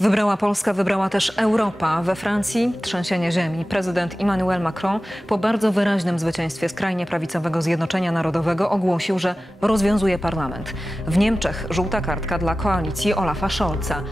Wybrała Polska, wybrała też Europa. We Francji trzęsienie ziemi. Prezydent Emmanuel Macron po bardzo wyraźnym zwycięstwie skrajnie prawicowego Zjednoczenia Narodowego ogłosił, że rozwiązuje parlament. W Niemczech żółta kartka dla koalicji Olafa Scholza.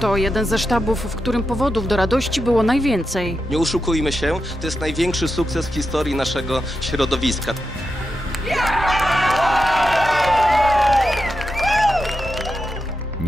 To jeden ze sztabów, w którym powodów do radości było najwięcej. Nie oszukujmy się, to jest największy sukces w historii naszego środowiska.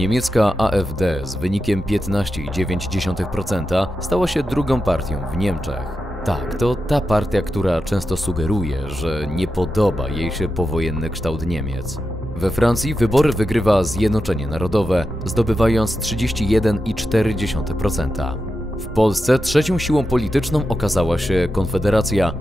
Niemiecka AfD z wynikiem 15,9% stała się drugą partią w Niemczech. Tak, to ta partia, która często sugeruje, że nie podoba jej się powojenny kształt Niemiec. We Francji wybory wygrywa Zjednoczenie Narodowe, zdobywając 31,4%. W Polsce trzecią siłą polityczną okazała się Konfederacja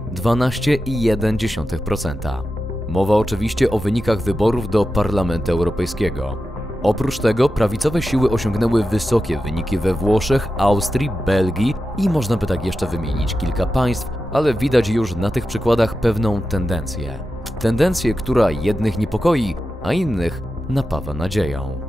12,1%. Mowa oczywiście o wynikach wyborów do Parlamentu Europejskiego. Oprócz tego prawicowe siły osiągnęły wysokie wyniki we Włoszech, Austrii, Belgii i można by tak jeszcze wymienić kilka państw, ale widać już na tych przykładach pewną tendencję. Tendencję, która jednych niepokoi, a innych napawa nadzieją.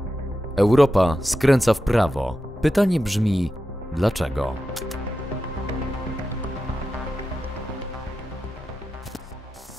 Europa skręca w prawo. Pytanie brzmi: dlaczego?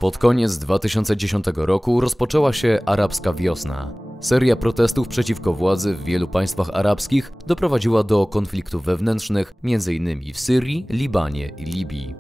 Pod koniec 2010 roku rozpoczęła się arabska wiosna. Seria protestów przeciwko władzy w wielu państwach arabskich doprowadziła do konfliktów wewnętrznych, m.in. w Syrii, Libanie i Libii.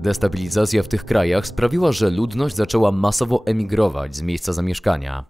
Destabilizacja w tych krajach sprawiła, że ludność zaczęła masowo emigrować z miejsca zamieszkania.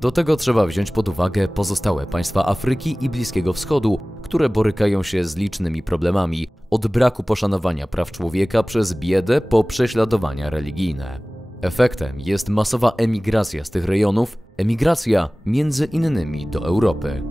Do tego trzeba wziąć pod uwagę pozostałe państwa Afryki i Bliskiego Wschodu, które borykają się z licznymi problemami, od braku poszanowania praw człowieka przez biedę po prześladowania religijne. Efektem jest masowa emigracja z tych rejonów, emigracja między innymi do Europy.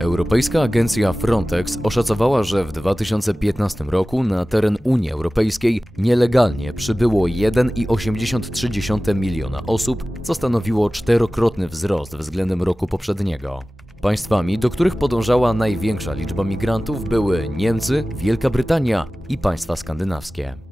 Europejska agencja Frontex oszacowała, że w 2015 roku na teren Unii Europejskiej nielegalnie przybyło 1,83 miliona osób, co stanowiło czterokrotny wzrost względem roku poprzedniego. Państwami, do których podążała największa liczba migrantów były Niemcy, Wielka Brytania i państwa skandynawskie.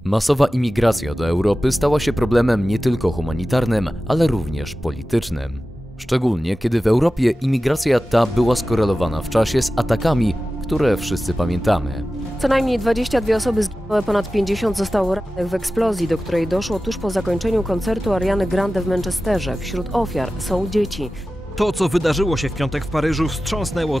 Masowa imigracja do Europy stała się problemem nie tylko humanitarnym, ale również politycznym. Szczególnie kiedy w Europie imigracja ta była skorelowana w czasie z atakami, które wszyscy pamiętamy. Co najmniej 22 osoby zginęły, ponad 50 zostało rannych w eksplozji, do której doszło tuż po zakończeniu koncertu Ariany Grande w Manchesterze. Wśród ofiar są dzieci. To, co wydarzyło się w piątek w Paryżu, wstrząsnęło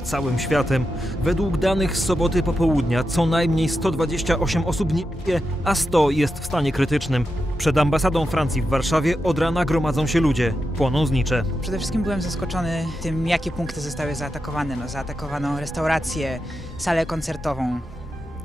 całym światem. Według danych z soboty popołudnia co najmniej 128 osób nie wie, a 100 jest w stanie krytycznym. Przed ambasadą Francji w Warszawie od rana gromadzą się ludzie, płoną znicze. Przede wszystkim byłem zaskoczony tym, jakie punkty zostały zaatakowane. No, zaatakowano restaurację, salę koncertową,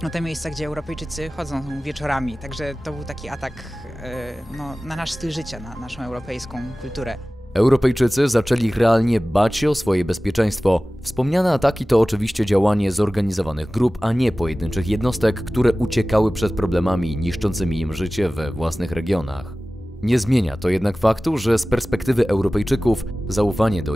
no, te miejsca, gdzie Europejczycy chodzą wieczorami. Także to był taki atak e, no, na nasz styl życia, na naszą europejską kulturę. Europejczycy zaczęli realnie bać się o swoje bezpieczeństwo. Wspomniane ataki to oczywiście działanie zorganizowanych grup, a nie pojedynczych jednostek, które uciekały przed problemami niszczącymi im życie we własnych regionach. Nie zmienia to jednak faktu, że z perspektywy Europejczyków zaufanie do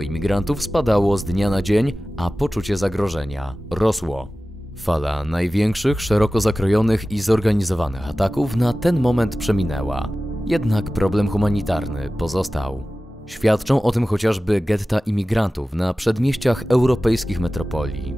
imigrantów spadało z dnia na dzień, a poczucie zagrożenia rosło. Fala największych, szeroko zakrojonych i zorganizowanych ataków na ten moment przeminęła. Jednak problem humanitarny pozostał. Świadczą o tym chociażby getta imigrantów na przedmieściach europejskich metropolii.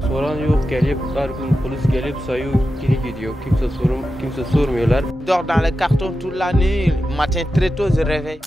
Soran yok gelip her gün polis gelip sayıyor geri gidiyor. Kimse sorum kimse sormuyorlar. Dors dans le carton toute la nuit. Matin très tôt je réveille.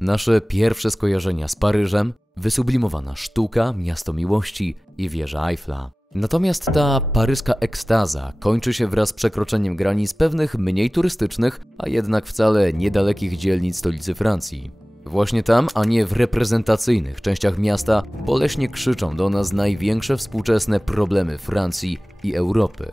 Nasze pierwsze skojarzenia z Paryżem, wysublimowana sztuka, miasto miłości i wieża Eiffla. Natomiast ta paryska ekstaza kończy się wraz z przekroczeniem granic pewnych mniej turystycznych, a jednak wcale niedalekich dzielnic stolicy Francji. Właśnie tam, a nie w reprezentacyjnych częściach miasta, boleśnie krzyczą do nas największe współczesne problemy Francji i Europy.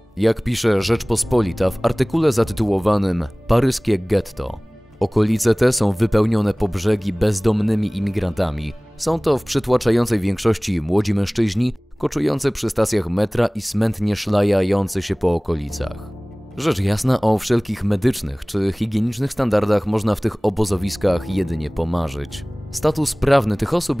Jak pisze Rzeczpospolita w artykule zatytułowanym Paryskie getto. Okolice te są wypełnione po brzegi bezdomnymi imigrantami. Są to w przytłaczającej większości młodzi mężczyźni, koczujący przy stacjach metra i smętnie szlajający się po okolicach. Rzecz jasna, o wszelkich medycznych czy higienicznych standardach można w tych obozowiskach jedynie pomarzyć. Status prawny tych osób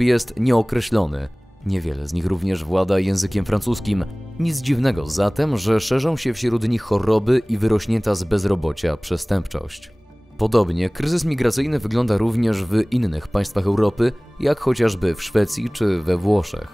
jest nieokreślony. Niewiele z nich również włada językiem francuskim. Nic dziwnego zatem, że szerzą się wśród nich choroby i wyrośnięta z bezrobocia przestępczość. Podobnie kryzys migracyjny wygląda również w innych państwach Europy, jak chociażby w Szwecji czy we Włoszech.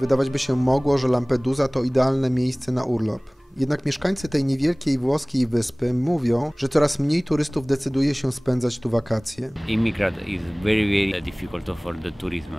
Wydawać by się mogło, że Lampedusa to idealne miejsce na urlop. Jednak mieszkańcy tej niewielkiej włoskiej wyspy mówią, że coraz mniej turystów decyduje się spędzać tu wakacje. Immigrant is very very difficult for the tourism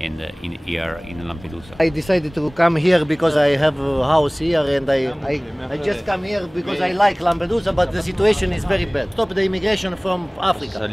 in the, in here in Lampedusa. I decided to come here because I have a house here and I, I, I just come here because I like Lampedusa, but the situation is very bad. Stop the immigration from Africa.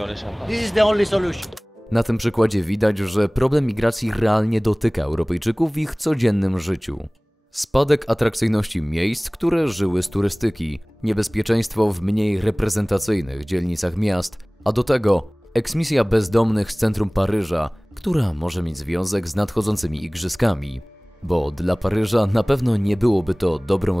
This is the only solution. Na tym przykładzie widać, że problem migracji realnie dotyka Europejczyków w ich codziennym życiu. Spadek atrakcyjności miejsc, które żyły z turystyki, niebezpieczeństwo w mniej reprezentacyjnych dzielnicach miast, a do tego eksmisja bezdomnych z centrum Paryża, która może mieć związek z nadchodzącymi igrzyskami. Bo dla Paryża na pewno nie byłoby to dobrą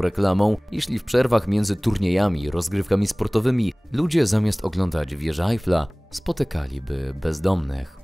reklamą, jeśli w przerwach między turniejami rozgrywkami sportowymi ludzie zamiast oglądać wieżę Eiffla spotykaliby bezdomnych.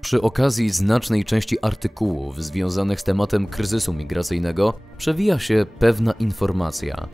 Przy okazji znacznej części artykułów związanych z tematem kryzysu migracyjnego przewija się pewna informacja.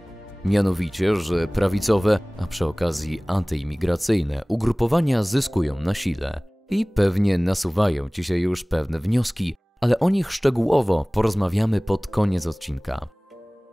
Mianowicie, że prawicowe, a przy okazji antyimigracyjne ugrupowania zyskują na sile. I pewnie nasuwają ci się już pewne wnioski, ale o nich szczegółowo porozmawiamy pod koniec odcinka.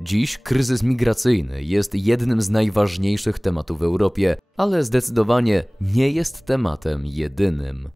Dziś kryzys migracyjny jest jednym z najważniejszych tematów w Europie, ale zdecydowanie nie jest tematem jedynym.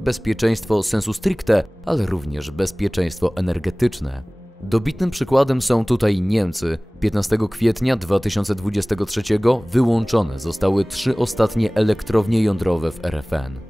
Bezpieczeństwo sensu stricte, ale również bezpieczeństwo energetyczne. Dobitnym przykładem są tutaj Niemcy. 15 kwietnia 2023 wyłączone zostały trzy ostatnie elektrownie jądrowe w RFN.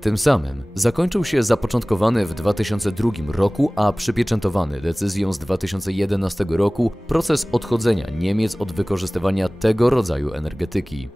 Tym samym zakończył się zapoczątkowany w 2002 roku, a przypieczętowany decyzją z 2011 roku proces odchodzenia Niemiec od wykorzystywania tego rodzaju energetyki.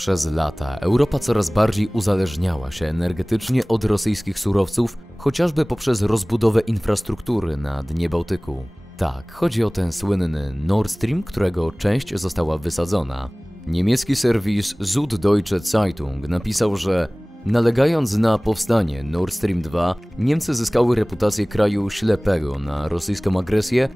Przez lata Europa coraz bardziej uzależniała się energetycznie od rosyjskich surowców, chociażby poprzez rozbudowę infrastruktury na dnie Bałtyku. Tak, chodzi o ten słynny Nord Stream, którego część została wysadzona. Niemiecki serwis Süddeutsche Zeitung napisał, że Nalegając na powstanie Nord Stream 2, Niemcy zyskały reputację kraju ślepego na rosyjską agresję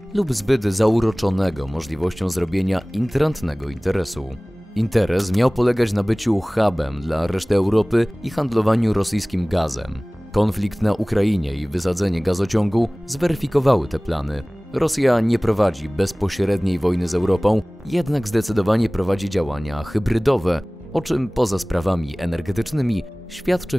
lub zbyt zauroczonego możliwością zrobienia intrantnego interesu. Interes miał polegać na byciu hubem dla reszty Europy i handlowaniu rosyjskim gazem. Konflikt na Ukrainie i wysadzenie gazociągu zweryfikowały te plany. Rosja nie prowadzi bezpośredniej wojny z Europą, jednak zdecydowanie prowadzi działania hybrydowe, o czym poza sprawami energetycznymi świadczy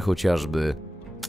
chociażby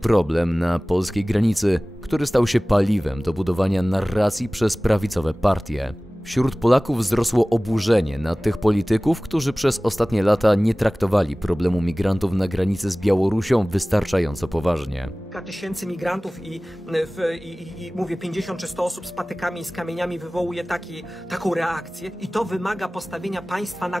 problem na polskiej granicy, który stał się paliwem do budowania narracji przez prawicowe partie. Wśród Polaków wzrosło oburzenie na tych polityków, którzy przez ostatnie lata nie traktowali problemu migrantów na granicy z Białorusią wystarczająco poważnie. Kilka tysięcy migrantów i, w, i, i, mówię 50 czy 100 osób z patykami i z kamieniami wywołuje taki, taką reakcję i to wymaga postawienia państwa na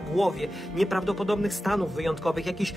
głowie, nieprawdopodobnych stanów wyjątkowych, jakichś,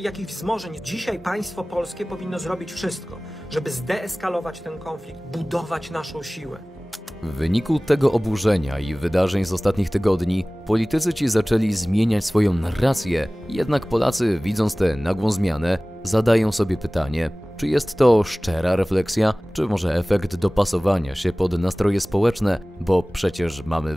jakichś wzmożeń. Dzisiaj państwo polskie powinno zrobić wszystko, żeby zdeeskalować ten konflikt, budować naszą siłę. W wyniku tego oburzenia i wydarzeń z ostatnich tygodni, politycy ci zaczęli zmieniać swoją narrację, jednak Polacy, widząc tę nagłą zmianę, zadają sobie pytanie, czy jest to szczera refleksja, czy może efekt dopasowania się pod nastroje społeczne, bo przecież mamy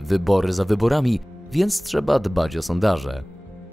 wybory za wyborami, więc trzeba dbać o sondaże.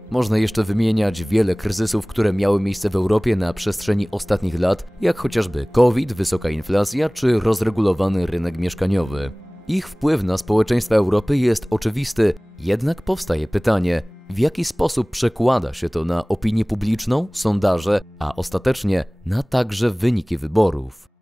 Można jeszcze wymieniać wiele kryzysów, które miały miejsce w Europie na przestrzeni ostatnich lat, jak chociażby COVID, wysoka inflacja czy rozregulowany rynek mieszkaniowy. Ich wpływ na społeczeństwa Europy jest oczywisty, jednak powstaje pytanie, w jaki sposób przekłada się to na opinię publiczną, sondaże, a ostatecznie na także wyniki wyborów.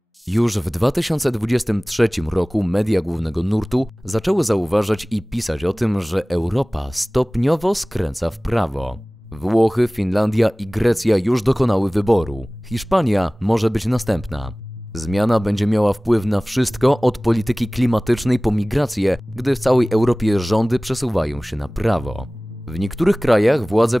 Już w 2023 roku media głównego nurtu zaczęły zauważać i pisać o tym, że Europa stopniowo skręca w prawo. Włochy, Finlandia i Grecja już dokonały wyboru. Hiszpania może być następna. Zmiana będzie miała wpływ na wszystko od polityki klimatycznej po migrację, gdy w całej Europie rządy przesuwają się na prawo. W niektórych krajach władzę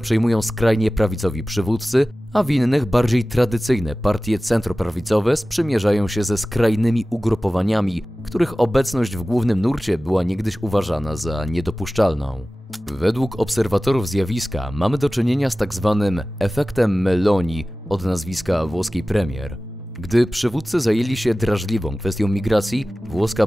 przejmują skrajnie prawicowi przywódcy, a w innych bardziej tradycyjne partie centroprawicowe sprzymierzają się ze skrajnymi ugrupowaniami, których obecność w głównym nurcie była niegdyś uważana za niedopuszczalną. Według obserwatorów zjawiska mamy do czynienia z tak zwanym efektem Meloni od nazwiska włoskiej premier. Gdy przywódcy zajęli się drażliwą kwestią migracji, włoska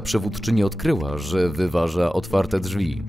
przywódczyni odkryła, że wyważa otwarte drzwi.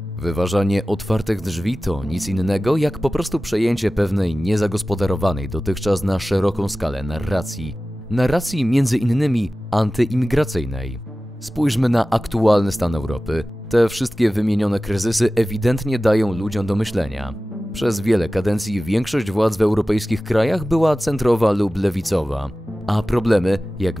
Wyważanie otwartych drzwi to nic innego jak po prostu przejęcie pewnej niezagospodarowanej dotychczas na szeroką skalę narracji. Narracji między innymi antyimigracyjnej. Spójrzmy na aktualny stan Europy. Te wszystkie wymienione kryzysy ewidentnie dają ludziom do myślenia. Przez wiele kadencji większość władz w europejskich krajach była centrowa lub lewicowa, a problemy, jak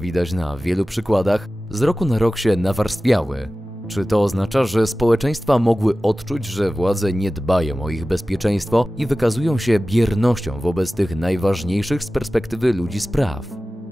widać na wielu przykładach, z roku na rok się nawarstwiały. Czy to oznacza, że społeczeństwa mogły odczuć, że władze nie dbają o ich bezpieczeństwo i wykazują się biernością wobec tych najważniejszych z perspektywy ludzi spraw?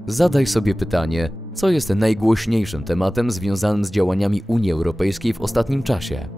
Zadaj sobie pytanie, co jest najgłośniejszym tematem związanym z działaniami Unii Europejskiej w ostatnim czasie.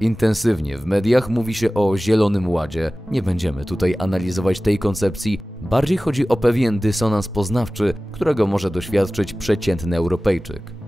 Intensywnie w mediach mówi się o Zielonym Ładzie. Nie będziemy tutaj analizować tej koncepcji, bardziej chodzi o pewien dysonans poznawczy, którego może doświadczyć przeciętny Europejczyk.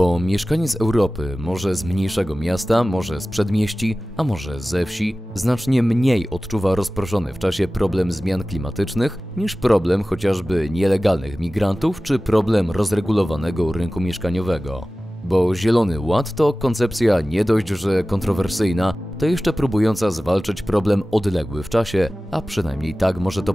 Bo mieszkaniec Europy, może z mniejszego miasta, może z przedmieści, a może ze wsi, znacznie mniej odczuwa rozproszony w czasie problem zmian klimatycznych niż problem chociażby nielegalnych migrantów czy problem rozregulowanego rynku mieszkaniowego. Bo Zielony Ład to koncepcja nie dość, że kontrowersyjna, to jeszcze próbująca zwalczyć problem odległy w czasie, a przynajmniej tak może to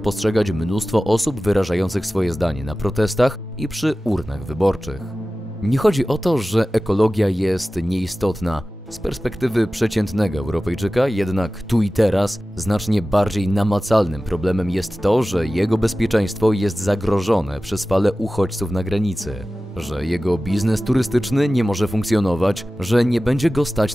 postrzegać mnóstwo osób wyrażających swoje zdanie na protestach i przy urnach wyborczych. Nie chodzi o to, że ekologia jest nieistotna. Z perspektywy przeciętnego Europejczyka, jednak tu i teraz, znacznie bardziej namacalnym problemem jest to, że jego bezpieczeństwo jest zagrożone przez falę uchodźców na granicy, że jego biznes turystyczny nie może funkcjonować, że nie będzie go stać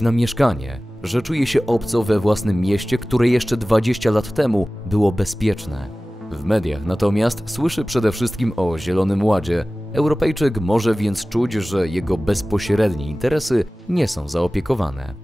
na mieszkanie, że czuje się obco we własnym mieście, które jeszcze 20 lat temu było bezpieczne. W mediach natomiast słyszy przede wszystkim o Zielonym Ładzie, Europejczyk może więc czuć, że jego bezpośrednie interesy nie są zaopiekowane.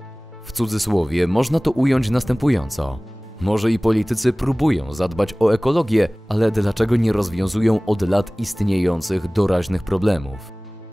W cudzysłowie można to ująć następująco. Może i politycy próbują zadbać o ekologię, ale dlaczego nie rozwiązują od lat istniejących doraźnych problemów?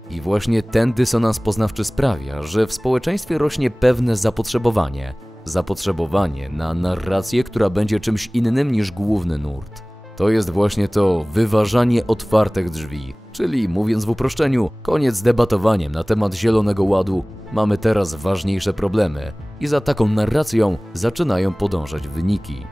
I właśnie ten dysonans poznawczy sprawia, że w społeczeństwie rośnie pewne zapotrzebowanie. Zapotrzebowanie na narrację, która będzie czymś innym niż główny nurt. To jest właśnie to wyważanie otwartych drzwi, czyli mówiąc w uproszczeniu, koniec debatowaniem na temat Zielonego Ładu, mamy teraz ważniejsze problemy. I za taką narracją zaczynają podążać wyniki.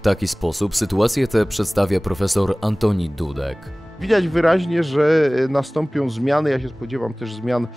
W taki sposób sytuację tę przedstawia profesor Antoni Dudek. Widać wyraźnie, że e, nastąpią zmiany. Ja się spodziewam też zmian e,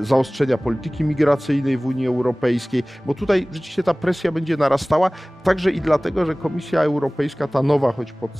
e, zaostrzenia polityki migracyjnej w Unii Europejskiej, bo tutaj rzeczywiście ta presja będzie narastała, także i dlatego, że Komisja Europejska, ta nowa, choć pod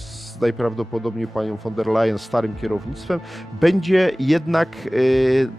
najprawdopodobniej panią von der Leyen starym kierownictwem, będzie jednak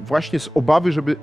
właśnie z obawy, żeby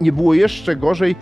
nie było jeszcze gorzej,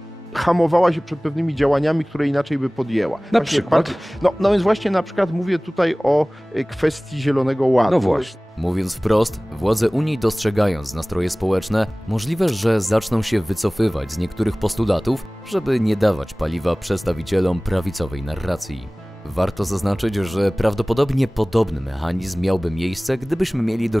hamowała się przed pewnymi działaniami, które inaczej by podjęła. Na właśnie przykład? no, no więc właśnie na przykład mówię tutaj o e, kwestii Zielonego Ładu. No właśnie. Mówiąc wprost, władze Unii dostrzegając nastroje społeczne, możliwe, że zaczną się wycofywać z niektórych postulatów, żeby nie dawać paliwa przedstawicielom prawicowej narracji. Warto zaznaczyć, że prawdopodobnie podobny mechanizm miałby miejsce, gdybyśmy mieli do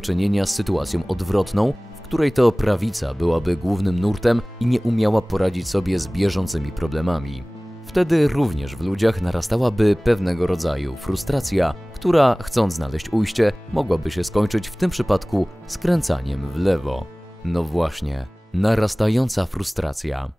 czynienia z sytuacją odwrotną, której to prawica byłaby głównym nurtem i nie umiała poradzić sobie z bieżącymi problemami. Wtedy również w ludziach narastałaby pewnego rodzaju frustracja, która, chcąc znaleźć ujście, mogłaby się skończyć w tym przypadku skręcaniem w lewo. No właśnie, narastająca frustracja.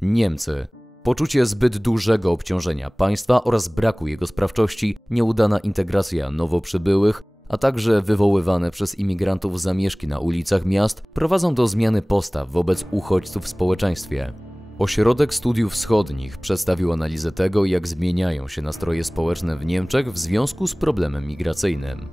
Niemcy. Poczucie zbyt dużego obciążenia państwa oraz braku jego sprawczości, nieudana integracja nowo przybyłych, a także wywoływane przez imigrantów zamieszki na ulicach miast prowadzą do zmiany postaw wobec uchodźców w społeczeństwie. Ośrodek Studiów Wschodnich przedstawił analizę tego, jak zmieniają się nastroje społeczne w Niemczech w związku z problemem migracyjnym.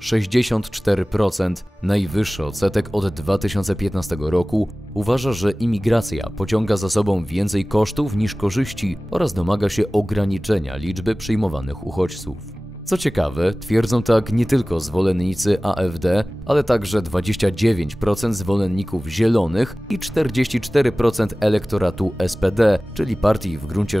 64%, najwyższy odsetek od 2015 roku, uważa, że imigracja pociąga za sobą więcej kosztów niż korzyści oraz domaga się ograniczenia liczby przyjmowanych uchodźców. Co ciekawe, twierdzą tak nie tylko zwolennicy AfD, ale także 29% zwolenników Zielonych i 44% elektoratu SPD, czyli partii w gruncie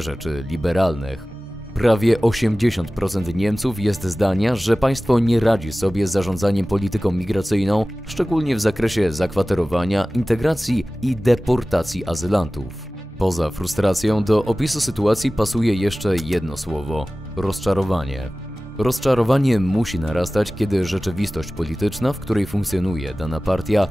rzeczy liberalnych. Prawie 80% Niemców jest zdania, że państwo nie radzi sobie z zarządzaniem polityką migracyjną, szczególnie w zakresie zakwaterowania, integracji i deportacji azylantów. Poza frustracją do opisu sytuacji pasuje jeszcze jedno słowo rozczarowanie. Rozczarowanie musi narastać, kiedy rzeczywistość polityczna, w której funkcjonuje dana partia,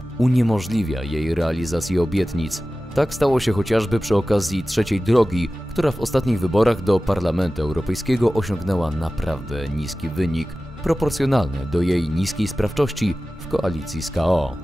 uniemożliwia jej realizację obietnic. Tak stało się chociażby przy okazji trzeciej drogi, która w ostatnich wyborach do Parlamentu Europejskiego osiągnęła naprawdę niski wynik, proporcjonalny do jej niskiej sprawczości w koalicji z KO.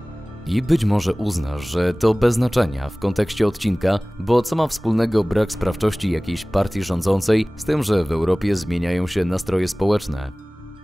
I być może uznasz, że to bez znaczenia w kontekście odcinka, bo co ma wspólnego brak sprawczości jakiejś partii rządzącej z tym, że w Europie zmieniają się nastroje społeczne?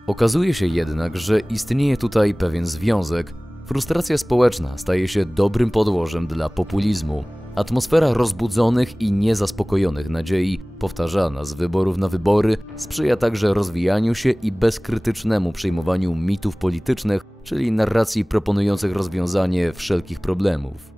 Okazuje się jednak, że istnieje tutaj pewien związek. Frustracja społeczna staje się dobrym podłożem dla populizmu. Atmosfera rozbudzonych i niezaspokojonych nadziei, powtarzana z wyborów na wybory, sprzyja także rozwijaniu się i bezkrytycznemu przyjmowaniu mitów politycznych, czyli narracji proponujących rozwiązanie wszelkich problemów.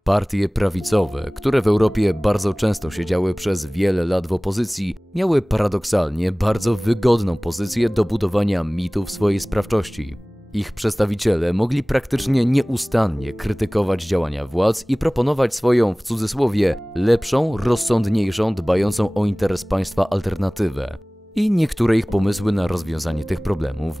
Partie prawicowe, które w Europie bardzo często siedziały przez wiele lat w opozycji, miały paradoksalnie bardzo wygodną pozycję do budowania mitów swojej sprawczości. Ich przedstawiciele mogli praktycznie nieustannie krytykować działania władz i proponować swoją, w cudzysłowie, lepszą, rozsądniejszą, dbającą o interes państwa alternatywę. I niektóre ich pomysły na rozwiązanie tych problemów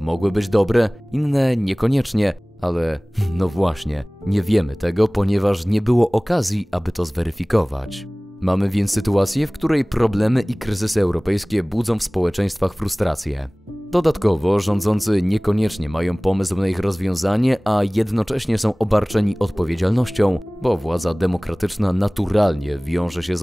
mogły być dobre, inne niekoniecznie, ale no właśnie, nie wiemy tego, ponieważ nie było okazji, aby to zweryfikować. Mamy więc sytuację, w której problemy i kryzysy europejskie budzą w społeczeństwach frustrację. Dodatkowo rządzący niekoniecznie mają pomysł na ich rozwiązanie, a jednocześnie są obarczeni odpowiedzialnością, bo władza demokratyczna naturalnie wiąże się z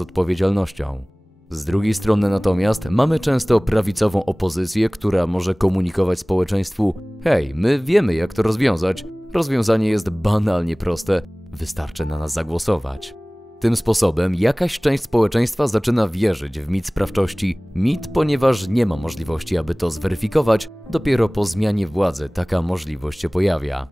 odpowiedzialnością. Z drugiej strony natomiast mamy często prawicową opozycję, która może komunikować społeczeństwu: hej, my wiemy jak to rozwiązać, rozwiązanie jest banalnie proste, wystarczy na nas zagłosować. Tym sposobem jakaś część społeczeństwa zaczyna wierzyć w mit sprawczości. Mit, ponieważ nie ma możliwości, aby to zweryfikować, dopiero po zmianie władzy taka możliwość się pojawia.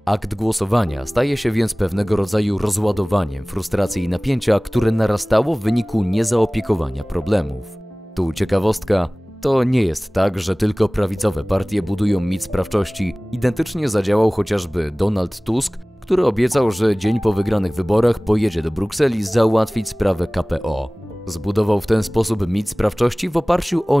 Akt głosowania staje się więc pewnego rodzaju rozładowaniem frustracji i napięcia, które narastało w wyniku niezaopiekowania problemów. Tu ciekawostka, to nie jest tak, że tylko prawicowe partie budują mit sprawczości. Identycznie zadziałał chociażby Donald Tusk, który obiecał, że dzień po wygranych wyborach pojedzie do Brukseli załatwić sprawę KPO. Zbudował w ten sposób mit sprawczości w oparciu o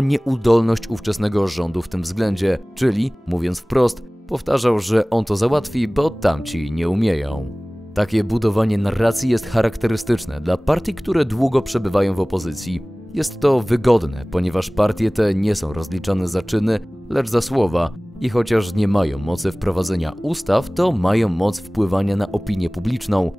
nieudolność ówczesnego rządu w tym względzie, czyli, mówiąc wprost, powtarzał, że on to załatwi, bo tamci nie umieją. Takie budowanie narracji jest charakterystyczne dla partii, które długo przebywają w opozycji. Jest to wygodne, ponieważ partie te nie są rozliczane za czyny, lecz za słowa, i chociaż nie mają mocy wprowadzenia ustaw, to mają moc wpływania na opinię publiczną,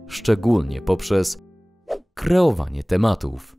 szczególnie poprzez kreowanie tematów.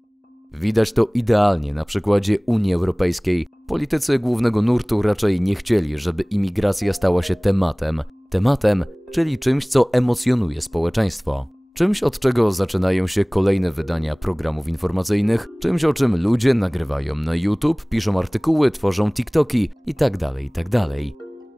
Widać to idealnie na przykładzie Unii Europejskiej. Politycy głównego nurtu raczej nie chcieli, żeby imigracja stała się tematem. Tematem, czyli czymś, co emocjonuje społeczeństwo. Czymś, od czego zaczynają się kolejne wydania programów informacyjnych, czymś, o czym ludzie nagrywają na YouTube, piszą artykuły, tworzą TikToki itd., tak itd. Tak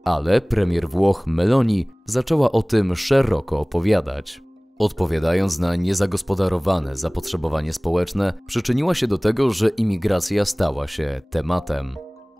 Ale premier Włoch Meloni zaczęła o tym szeroko opowiadać. Odpowiadając na niezagospodarowane zapotrzebowanie społeczne, przyczyniła się do tego, że imigracja stała się tematem.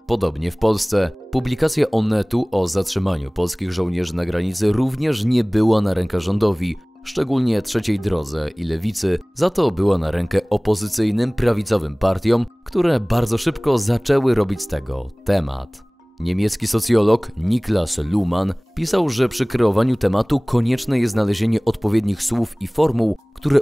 Podobnie w Polsce, publikacja Onetu o zatrzymaniu polskich żołnierzy na granicy również nie była na rękę rządowi, szczególnie trzeciej drodze i lewicy, za to była na rękę opozycyjnym prawicowym partiom, które bardzo szybko zaczęły robić z tego temat. Niemiecki socjolog Niklas Luhmann pisał, że przy kreowaniu tematu konieczne jest znalezienie odpowiednich słów i formuł, które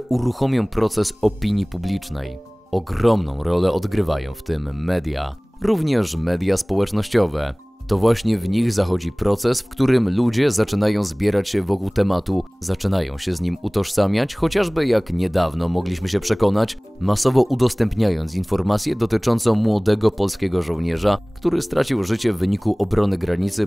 uruchomią proces opinii publicznej. Ogromną rolę odgrywają w tym media, również media społecznościowe. To właśnie w nich zachodzi proces, w którym ludzie zaczynają zbierać się wokół tematu, zaczynają się z nim utożsamiać, chociażby jak niedawno mogliśmy się przekonać, masowo udostępniając informacje dotyczącą młodego polskiego żołnierza, który stracił życie w wyniku obrony granicy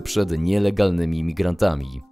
przed nielegalnymi migrantami.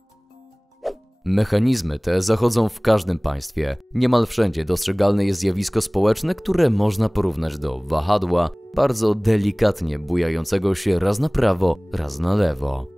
Mechanizmy te zachodzą w każdym państwie. Niemal wszędzie dostrzegalne jest zjawisko społeczne, które można porównać do wahadła, bardzo delikatnie bujającego się raz na prawo, raz na lewo.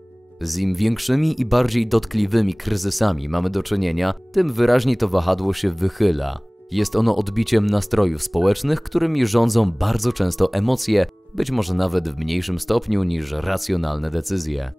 Z im większymi i bardziej dotkliwymi kryzysami mamy do czynienia, tym wyraźniej to wahadło się wychyla. Jest ono odbiciem nastrojów społecznych, którymi rządzą bardzo często emocje, być może nawet w mniejszym stopniu niż racjonalne decyzje.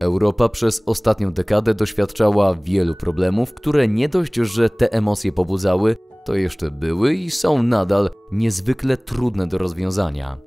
Europa przez ostatnią dekadę doświadczała wielu problemów, które nie dość, że te emocje pobudzały, to jeszcze były i są nadal niezwykle trudne do rozwiązania.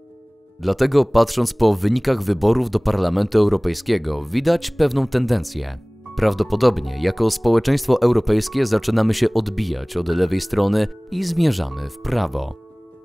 Dlatego patrząc po wynikach wyborów do Parlamentu Europejskiego widać pewną tendencję. Prawdopodobnie jako społeczeństwo europejskie zaczynamy się odbijać od lewej strony i zmierzamy w prawo.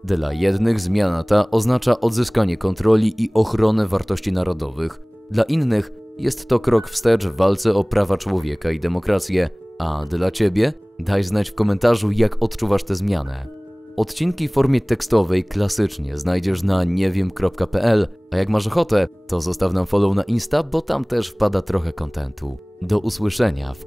Dla jednych zmiana ta oznacza odzyskanie kontroli i ochronę wartości narodowych, dla innych jest to krok wstecz w walce o prawa człowieka i demokrację, a dla ciebie daj znać w komentarzu, jak odczuwasz tę zmianę. Odcinki w formie tekstowej klasycznie znajdziesz na niewiem.pl, a jak masz ochotę, to zostaw nam follow na Insta, bo tam też wpada trochę kontentu. Do usłyszenia w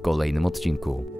kolejnym odcinku.